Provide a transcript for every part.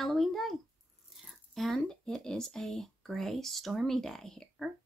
Halloween Day. And it is a gray, stormy day here.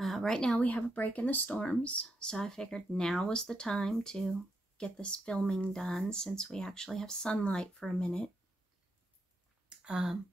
Uh, right now we have a break in the storms, so I figured now was the time to get this filming done since we actually have sunlight for a minute. Um,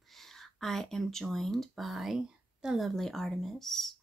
I am joined by the lovely Artemis,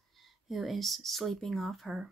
who is sleeping off her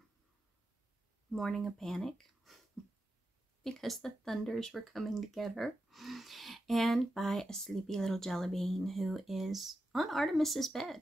morning of panic because the thunders were coming together, and by a sleepy little jelly bean who is on Artemis's bed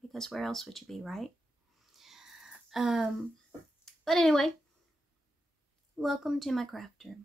because where else would you be, right? Um, but anyway, welcome to my craft room.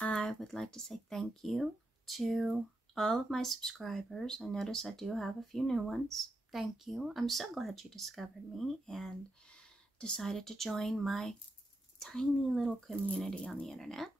I would like to say thank you to all of my subscribers. I notice I do have a few new ones. Thank you. I'm so glad you discovered me and decided to join my tiny little community on the internet.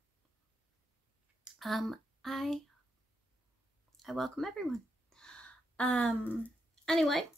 Um, I I welcome everyone. Um, anyway,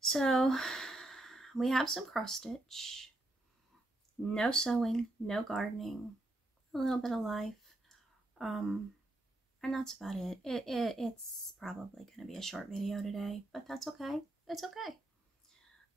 so we have some cross stitch, no sewing, no gardening, a little bit of life. Um, and that's about it. It, it it's probably going to be a short video today, but that's okay. It's okay.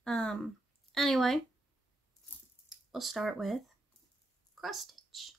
Um, anyway, we'll start with cross stitch.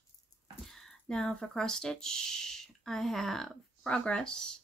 Now for cross stitch, I have progress.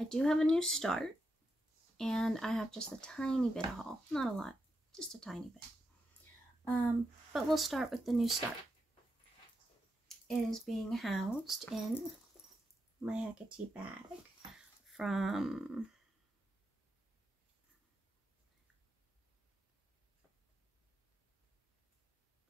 I do have a new start, and I have just a tiny bit of haul. Not a lot, just a tiny bit. Um, but we'll start with the new start. It is being housed in my Hecate bag from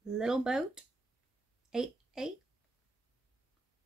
Little Boat 8 8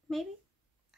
maybe?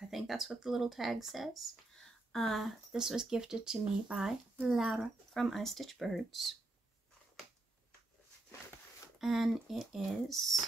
I think that's what the little tag says. Uh, this was gifted to me by Laura from I Stitch Birds. And it is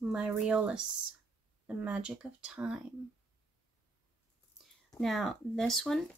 my Riolis the magic of time. Now this one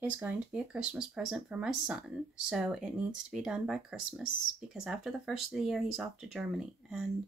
is going to be a Christmas present for my son, so it needs to be done by Christmas because after the first of the year he's off to Germany and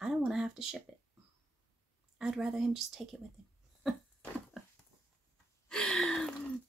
I don't want to have to ship it. I'd rather him just take it with him.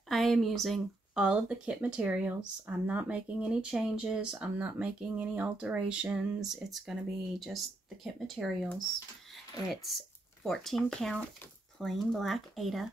I am using all of the kit materials. I'm not making any changes. I'm not making any alterations. It's going to be just the kit materials. It's 14 count plain black Aida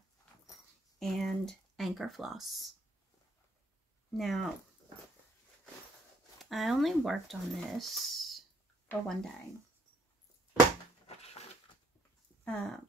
and anchor floss. Now, I only worked on this for one day. Um,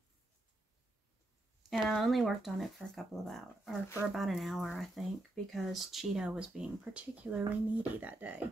and I only worked on it for a couple of hours, or for about an hour, I think, because Cheeto was being particularly needy that day.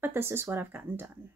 But this is what I've gotten done.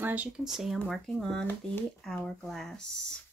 As you can see, I'm working on the hourglass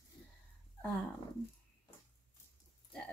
um,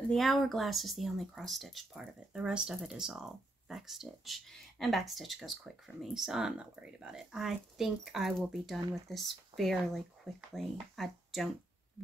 the hourglass is the only cross-stitched part of it. The rest of it is all backstitch. And backstitch goes quick for me, so I'm not worried about it. I think I will be done with this fairly quickly. I don't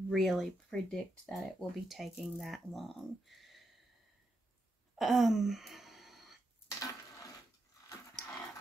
really predict that it will be taking that long. Um,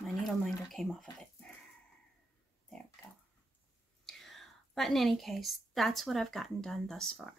my needle minder came off of it. There we go. But in any case, that's what I've gotten done thus far.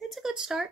It's a good start,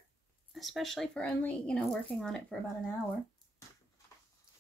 especially for only, you know, working on it for about an hour.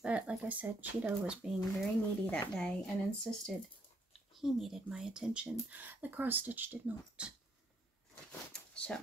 But like I said, Cheeto was being very needy that day and insisted he needed my attention. The cross stitch did not. So,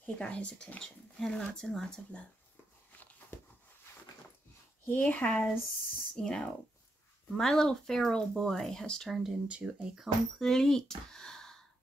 he got his attention and lots and lots of love. He has, you know, my little feral boy has turned into a complete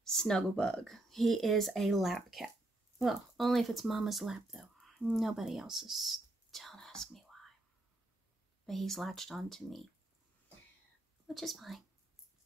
snuggle bug. He is a lap cat. Well, only if it's mama's lap, though. Nobody else's. Don't ask me why. But he's latched on to me, which is fine.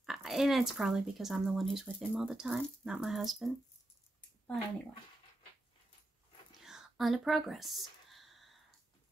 I, and it's probably because I'm the one who's with him all the time, not my husband. But anyway, on to progress.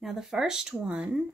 Now, the first one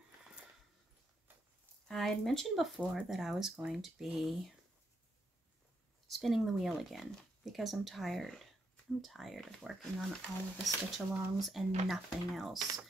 I had mentioned before that I was going to be spinning the wheel again because I'm tired I'm tired of working on all of the stitch alongs and nothing else.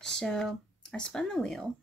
So I spun the wheel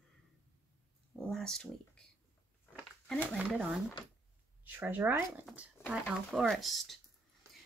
last week and it landed on Treasure Island by Owl Forest.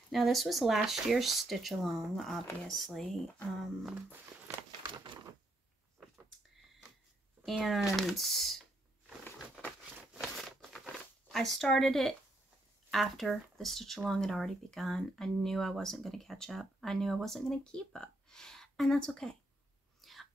Now this was last year's stitch along, obviously. Um, and I started it after the stitch along had already begun. I knew I wasn't going to catch up. I knew I wasn't going to keep up. And that's okay.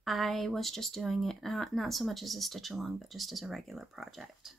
I was just doing it, not, not so much as a stitch along, but just as a regular project.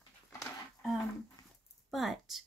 Um, but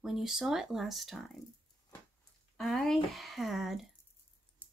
when you saw it last time, I had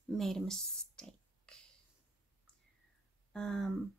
made a mistake. Um,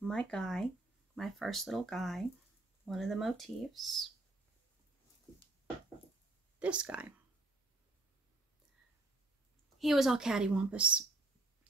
my guy, my first little guy, one of the motifs, this guy. He was all cattywampus.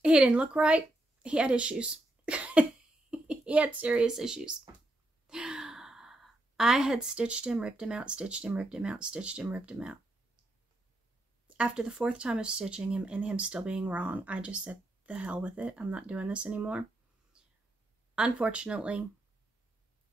He didn't look right. He had issues. he had serious issues. I had stitched him, ripped him out, stitched him, ripped him out, stitched him, ripped him out. After the fourth time of stitching him and him still being wrong, I just said, the hell with it. I'm not doing this anymore. Unfortunately,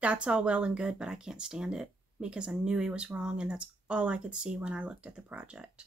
that's all well and good, but I can't stand it because I knew he was wrong and that's all I could see when I looked at the project.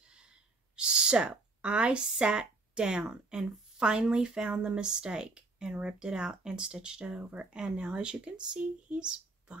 So I sat down and finally found the mistake and ripped it out and stitched it over. And now as you can see, he's fine.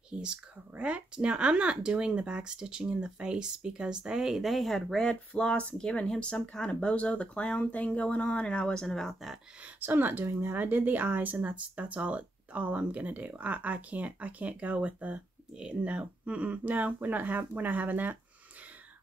He's correct. Now I'm not doing the back stitching in the face because they they had red floss and giving him some kind of bozo the clown thing going on and I wasn't about that. So I'm not doing that. I did the eyes and that's that's all it, all I'm gonna do. I, I can't I can't go with the no no we're not have we're not having that.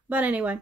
But anyway,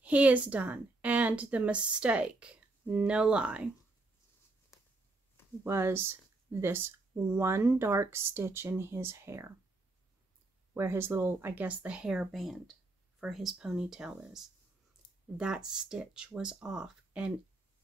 he is done and the mistake, no lie, was this one dark stitch in his hair where his little, I guess, the hair band for his ponytail is. That stitch was off and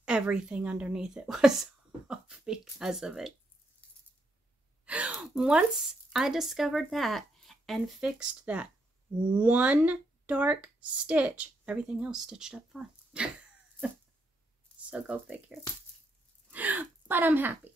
everything underneath it was off because of it. Once I discovered that and fixed that one dark stitch, everything else stitched up fine. so go figure. But I'm happy.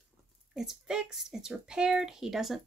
It's fixed, it's repaired. He doesn't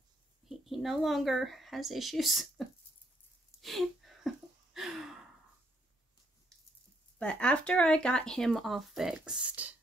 he, he no longer has issues. but after I got him all fixed,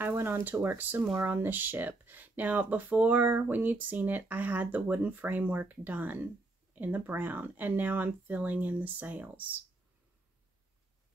I went on to work some more on this ship. Now, before, when you'd seen it, I had the wooden framework done in the brown, and now I'm filling in the sails.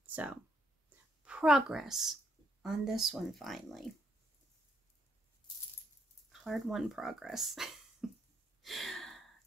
So, progress on this one finally. Hard won progress.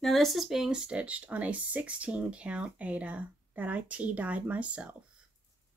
Now this is being stitched on a 16 count Aida that I tea dyed myself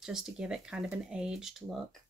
just to give it kind of an aged look.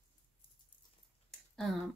Um,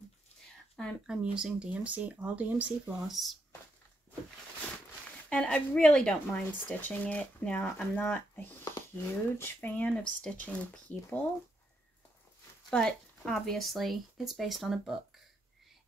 I'm, I'm using DMC, all DMC floss. And I really don't mind stitching it. Now, I'm not a huge fan of stitching people, but obviously it's based on a book.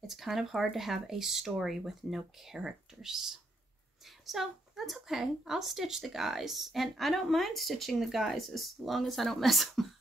It's kind of hard to have a story with no characters. So that's okay. I'll stitch the guys. And I don't mind stitching the guys as long as I don't mess them up.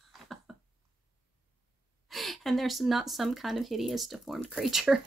and there's not some kind of hideous deformed creature.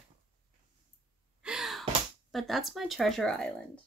but that's my treasure island.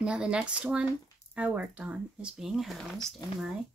Now the next one I worked on is being housed in my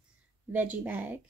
veggie bag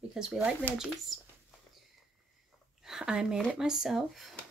because we like veggies. I made it myself.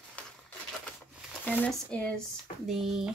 And this is the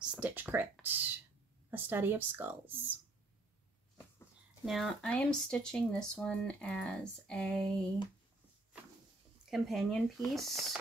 Stitch Crypt, a study of skulls. Now, I am stitching this one as a companion piece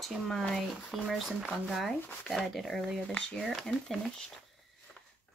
to my femurs and fungi that I did earlier this year and finished.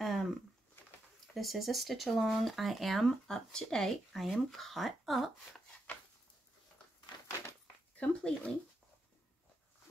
Um, this is a stitch along. I am up to date. I am caught up completely.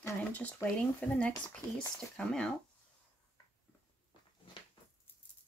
I'm just waiting for the next piece to come out.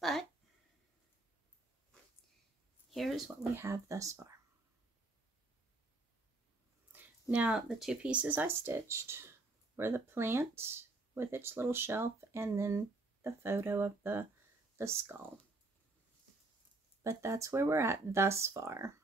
But here's what we have thus far. Now, the two pieces I stitched were the plant with its little shelf and then the photo of the the skull. But that's where we're at thus far.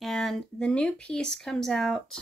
And the new piece comes out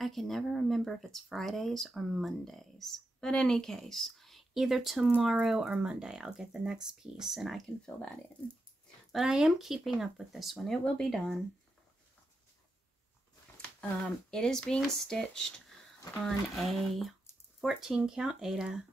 I can never remember if it's Fridays or Mondays. But in any case, either tomorrow or Monday, I'll get the next piece and I can fill that in. But I am keeping up with this one. It will be done. Um, it is being stitched on a 14 count Aida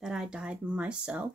that I dyed myself.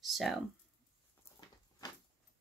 So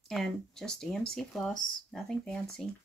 and just DMC floss, nothing fancy.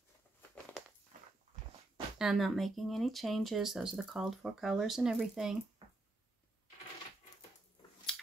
I'm not making any changes. Those are the called for colors and everything.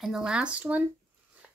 And the last one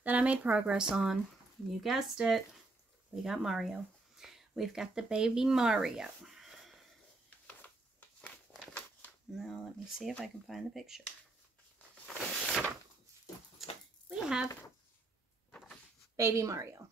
that I made progress on, you guessed it, we got Mario. We've got the baby Mario. Now let me see if I can find the picture. We have baby Mario.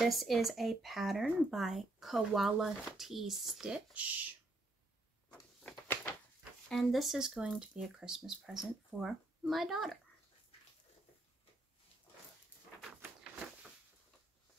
This is a pattern by Koala T Stitch. And this is going to be a Christmas present for my daughter.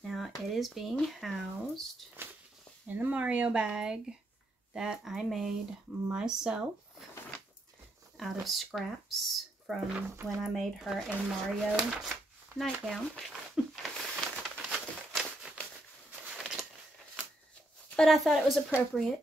Now it is being housed in the Mario bag that I made myself out of scraps from when I made her a Mario nightgown. But I thought it was appropriate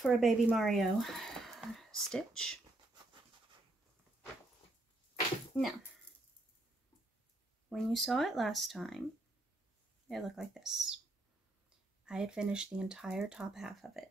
for a baby Mario stitch. Now, when you saw it last time, it looked like this. I had finished the entire top half of it.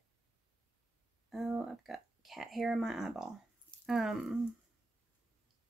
Oh, I've got cat hair in my eyeball. Um,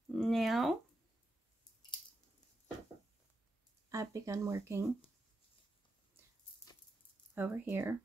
now, I've begun working over here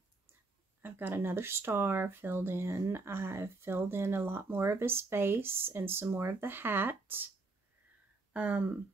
I've got another star filled in. I've filled in a lot more of his face and some more of the hat. Um,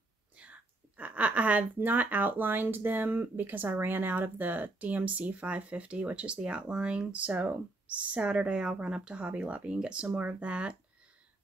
I, I have not outlined them because I ran out of the DMC 550, which is the outline. So Saturday I'll run up to Hobby Lobby and get some more of that.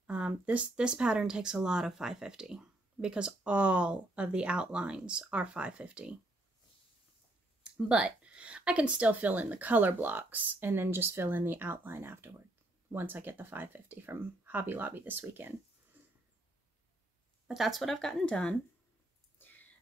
Um, this, this pattern takes a lot of 550 because all of the outlines are 550. But I can still fill in the color blocks and then just fill in the outline afterward once I get the 550 from Hobby Lobby this weekend. But that's what I've gotten done.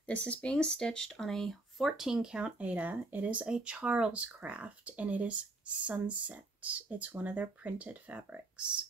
This is being stitched on a 14 count Aida. It is a Charles craft and it is Sunset. It's one of their printed fabrics.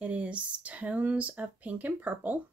It is tones of pink and purple.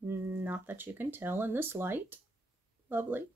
Not that you can tell in this light. Lovely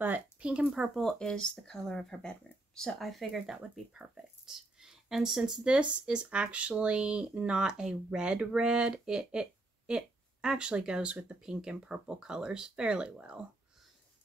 but pink and purple is the color of her bedroom. So I figured that would be perfect. And since this is actually not a red red, it, it, it actually goes with the pink and purple colors fairly well.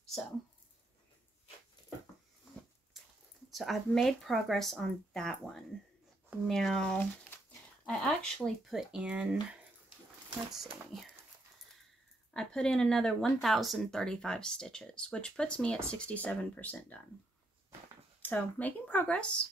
So, so I've made progress on that one. Now, I actually put in, let's see, I put in another 1,035 stitches, which puts me at 67% done. So making progress.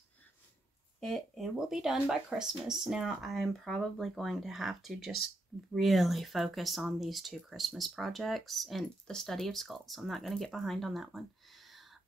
It, it will be done by Christmas. Now I'm probably going to have to just really focus on these two Christmas projects and the study of skulls. I'm not going to get behind on that one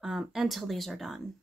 um, until these are done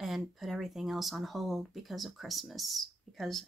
and put everything else on hold because of Christmas because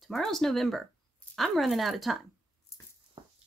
tomorrow's November. I'm running out of time.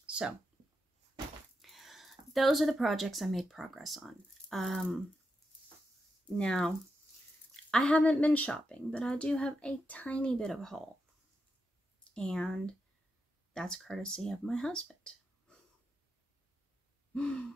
So those are the projects I made progress on. Um, now, I haven't been shopping, but I do have a tiny bit of a haul. And that's courtesy of my husband.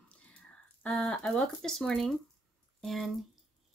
Uh, I woke up this morning and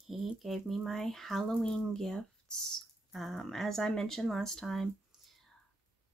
he gave me my Halloween gifts. Um, as I mentioned last time,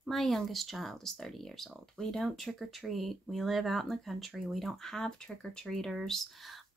my youngest child is 30 years old. We don't trick or treat. We live out in the country. We don't have trick or treaters.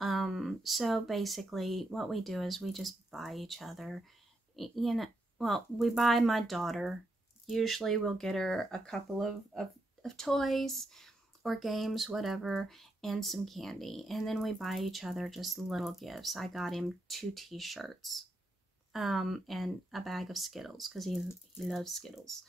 Um, so basically, what we do is we just buy each other, you know, well, we buy my daughter. Usually, we'll get her a couple of, of, of toys. or games, whatever, and some candy. And then we buy each other just little gifts. I got him two t-shirts um, and a bag of Skittles because he, he loves Skittles.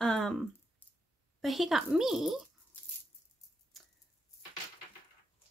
Um, but he got me,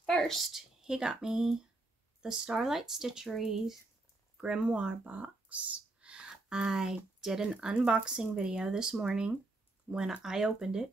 first, he got me the Starlight Stitchery Grimoire box. I did an unboxing video this morning when I opened it.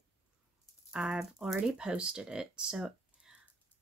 I've already posted it. So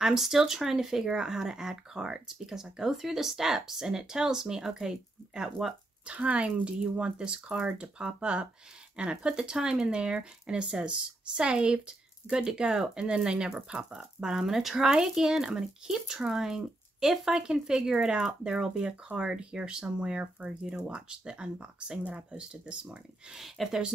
I'm still trying to figure out how to add cards because I go through the steps and it tells me, okay, at what time do you want this card to pop up? And I put the time in there and it says saved, good to go. And then they never pop up. But I'm going to try again. I'm going to keep trying. If I can figure it out, there will be a card here somewhere for you to watch the unboxing that I posted this morning. If there's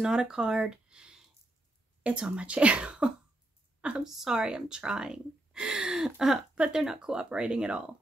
not a card, it's on my channel. I'm sorry, I'm trying. Uh, but they're not cooperating at all.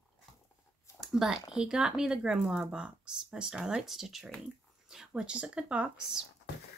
But he got me the Grimoire box by Starlight Stitchery, which is a good box.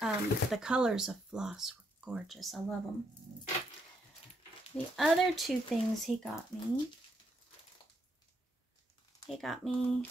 Um, the colors of floss were gorgeous. I love them. The other two things he got me, he got me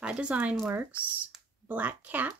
by Design Works, Black Cat.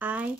I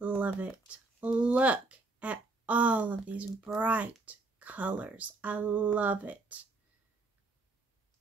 love it. Look at all of these bright colors. I love it.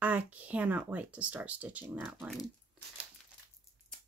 I cannot wait to start stitching that one.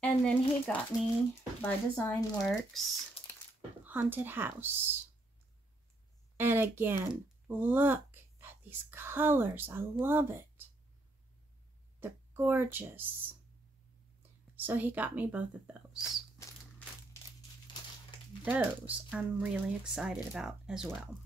And then he got me by Design Works Haunted House. And again, look at these colors. I love it. They're gorgeous. So he got me both of those those I'm really excited about as well.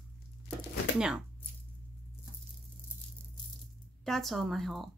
Now, that's all my haul.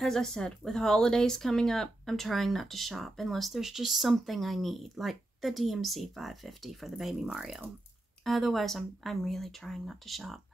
As I said, with holidays coming up, I'm trying not to shop unless there's just something I need, like the DMC 550 for the Baby Mario. Otherwise, I'm, I'm really trying not to shop.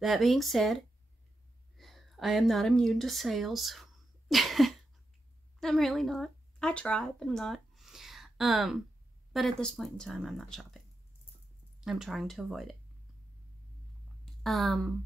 That being said, I am not immune to sales. I'm really not. I try, but I'm not. Um, but at this point in time, I'm not shopping. I'm trying to avoid it. Um,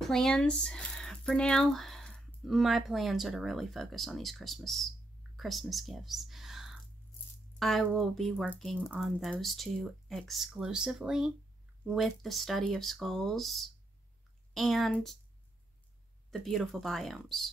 plans for now, my plans are to really focus on these Christmas Christmas gifts. I will be working on those two exclusively with the study of skulls and the beautiful biomes.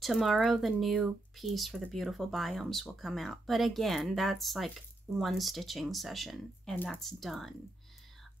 Tomorrow, the new piece for the beautiful biomes will come out. But again, that's like one stitching session and that's done.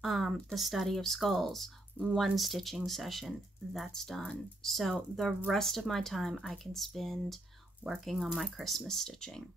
Um, the study of skulls, one stitching session, that's done. So the rest of my time I can spend working on my Christmas stitching.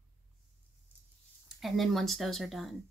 And then once those are done,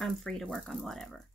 I'm free to work on whatever.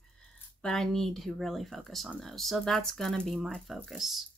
But I need to really focus on those. So that's going to be my focus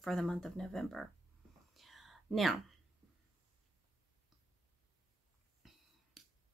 for the month of November. Now,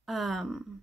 um,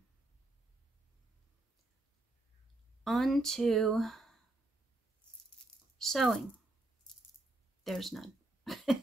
on to sewing. There's none. that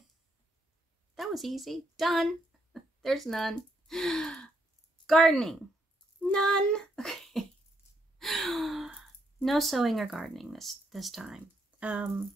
was easy. Done. There's none. Gardening. None. Okay. no sewing or gardening this this time. Um,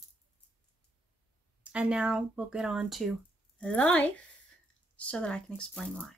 and now we'll get on to life so that I can explain why.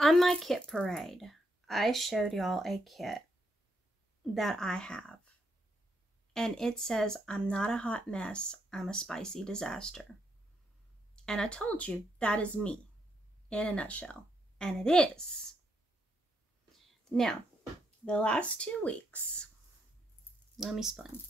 On my kit parade, I showed y'all a kit that I have. And it says, I'm not a hot mess, I'm a spicy disaster. And I told you that is me in a nutshell. And it is. Now, the last two weeks, let me explain.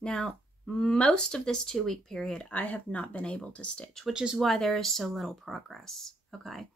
Now, most of this two week period, I have not been able to stitch, which is why there is so little progress. Okay.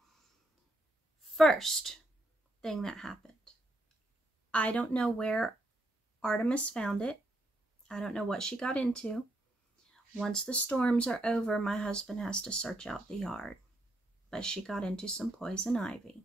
First thing that happened, I don't know where Artemis found it. I don't know what she got into. Once the storms are over, my husband has to search out the yard. But she got into some poison ivy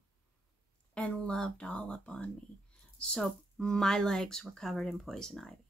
and loved all up on me. So my legs were covered in poison ivy.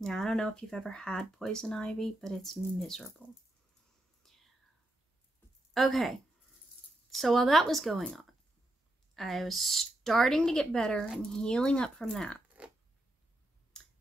Now, I don't know if you've ever had poison ivy, but it's miserable. Okay. So while that was going on, I was starting to get better and healing up from that.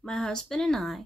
My husband and I,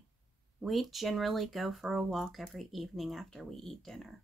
we generally go for a walk every evening after we eat dinner.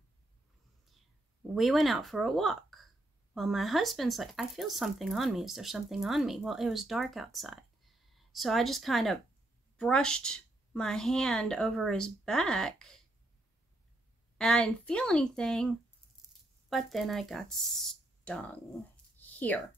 We went out for a walk. Well, my husband's like, I feel something on me. Is there something on me? Well, it was dark outside. So I just kind of brushed my hand over his back and I didn't feel anything, but then I got stung here.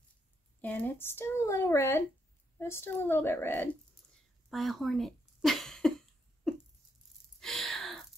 And it's still a little red. It's still a little bit red by a hornet.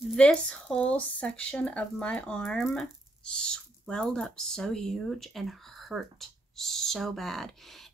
this whole section of my arm swelled up so huge and hurt so bad.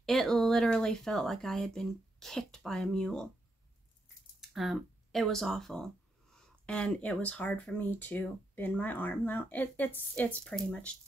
It literally felt like I had been kicked by a mule. Um, it was awful. And it was hard for me to bend my arm. Now, it, it's, it's pretty much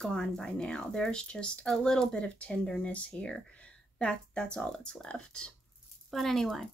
gone by now. There's just a little bit of tenderness here. That, that's all that's left. But anyway,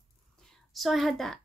so I had that.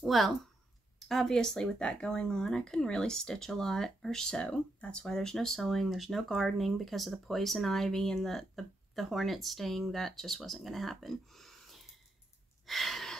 Well, obviously with that going on, I couldn't really stitch a lot or sew. That's why there's no sewing. There's no gardening because of the poison ivy and the, the, the hornet sting. That just wasn't going to happen.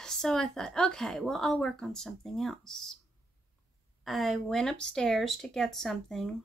So I thought, okay, well, I'll work on something else. I went upstairs to get something.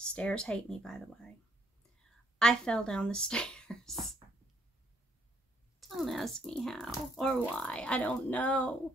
Stairs hate me, by the way. I fell down the stairs. Don't ask me how or why. I don't know.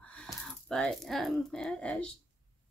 But um, as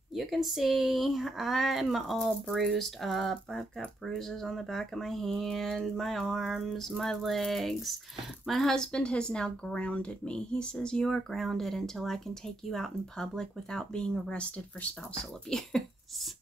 you can see, I'm all bruised up. I've got bruises on the back of my hand, my arms, my legs. My husband has now grounded me. He says, You are grounded until I can take you out in public without being arrested for spousal abuse.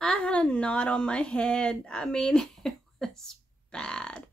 I had a knot on my head. I mean, it was bad.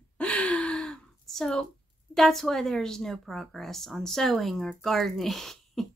So that's why there's no progress on sewing or gardening.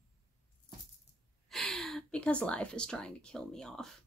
because life is trying to kill me off.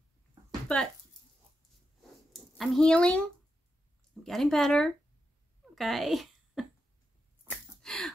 But I'm healing. I'm getting better. Okay.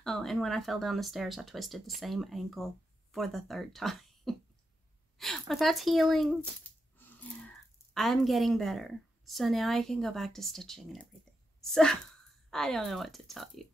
oh, and when I fell down the stairs, I twisted the same ankle for the third time. but that's healing. I'm getting better. So now I can go back to stitching and everything. So I don't know what to tell you.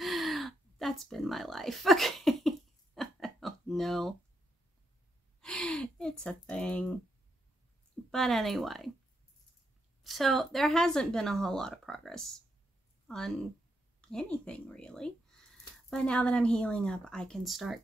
That's been my life. Okay. I don't know. it's a thing. But anyway, so there hasn't been a whole lot of progress on anything really. But now that I'm healing up, I can start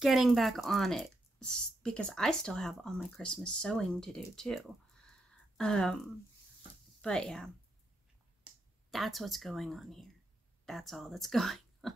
getting back on it because I still have all my Christmas sewing to do too. Um, but yeah, that's what's going on here. That's all that's going on.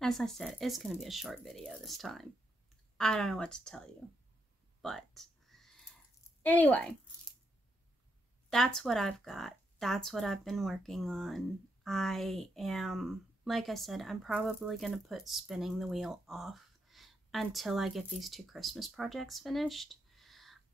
As I said, it's going to be a short video this time. I don't know what to tell you. But anyway, that's what I've got. That's what I've been working on. I am, like I said, I'm probably going to put spinning the wheel off until I get these two Christmas projects finished.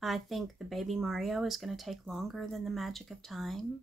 I think the Baby Mario is going to take longer than the Magic of Time.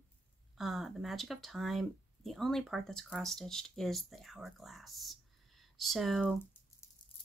Uh, the Magic of Time, the only part that's cross-stitched is the hourglass. So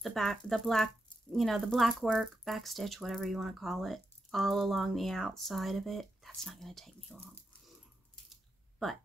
the back, the black you know, the black work, back stitch, whatever you want to call it, all along the outside of it. That's not going to take me long. But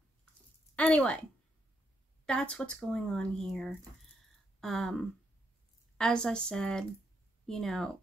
anyway, that's what's going on here. Um, as I said, you know,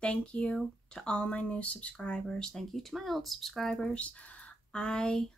thank you to all my new subscribers. Thank you to my old subscribers. I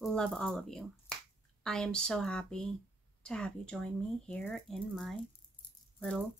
love all of you. I am so happy to have you join me here in my little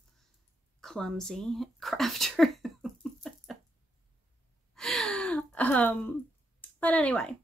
clumsy craft room. um, but anyway,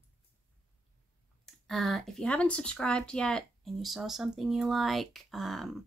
uh, if you haven't subscribed yet and you saw something you like, um,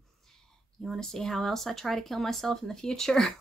you want to see how else I try to kill myself in the future,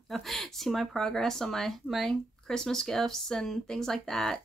see my progress on my, my Christmas gifts and things like that,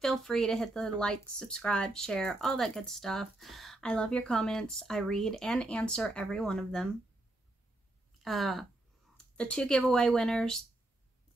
feel free to hit the like, subscribe, share, all that good stuff. I love your comments. I read and answer every one of them. Uh, the two giveaway winners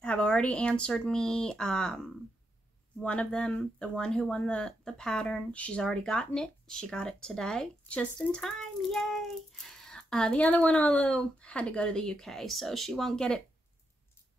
have already answered me. Um, one of them, the one who won the, the pattern, she's already gotten it. She got it today, just in time. Yay! Uh, the other one, although, had to go to the UK, so she won't get it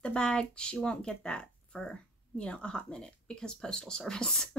the bag, she won't get that for, you know, a hot minute because postal service.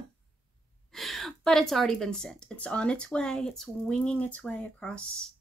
but it's already been sent. It's on its way. It's winging its way across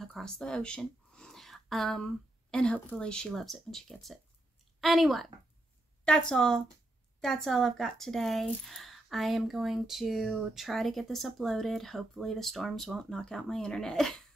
across the ocean. Um, and hopefully she loves it when she gets it. Anyway, that's all. That's all I've got today. I am going to try to get this uploaded. Hopefully the storms won't knock out my internet.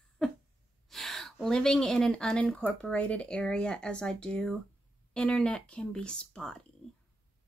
Living in an unincorporated area as I do, internet can be spotty.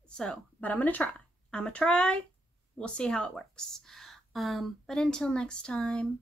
So, but I'm going to try. I'm going to try. We'll see how it works. Um, but until next time,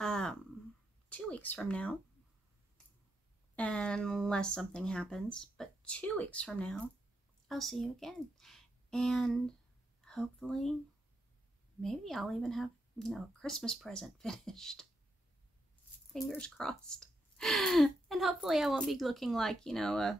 um, two weeks from now, unless something happens, but two weeks from now, I'll see you again. And hopefully, maybe I'll even have, you know, a Christmas present finished. Fingers crossed. and hopefully I won't be looking like, you know, a,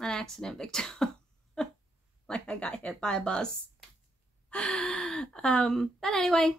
an accident victim. like I got hit by a bus. Um, but anyway,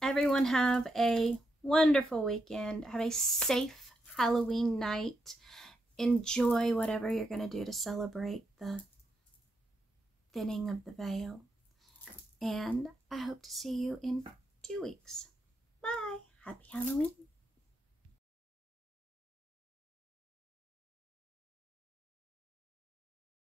everyone have a wonderful weekend. Have a safe Halloween night. Enjoy whatever you're going to do to celebrate the thinning of the veil. And I hope to see you in two weeks. Bye. Happy Halloween.